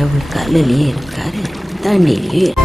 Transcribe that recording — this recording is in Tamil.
கடவுள் கல்லுலயே இருக்காரு தண்ணிலயும்